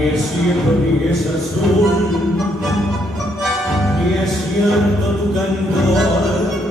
cielo ni es azul, ni es cierto tu cantor,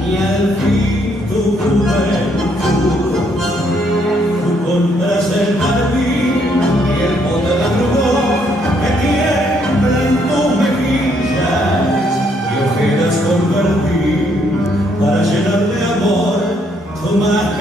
ni al fin tu juventud. Tú compras el jardín y el bote de rubor que tiembla en tus mejillas y ojeras convertir para llenar de amor tu máscara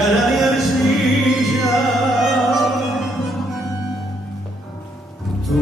tu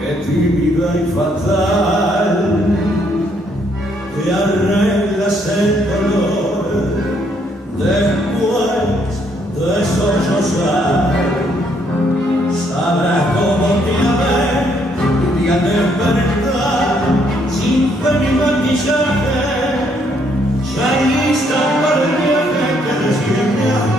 che timida e fatal te arreglas el dolor después de sollozar sabrás cómo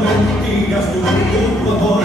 mentiras, tu tu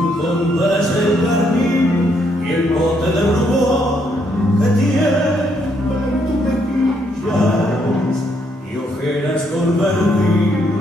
donde es el carmín y el bote de rubor que tiene tiemblan tus mejillas y ojeras con vermil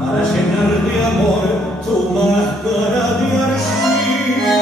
para llenar de amor tu máscara de arcilla.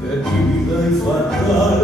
Que tímida y fatal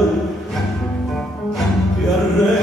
te arreglas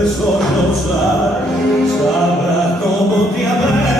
besos los sabrás cómo te amé.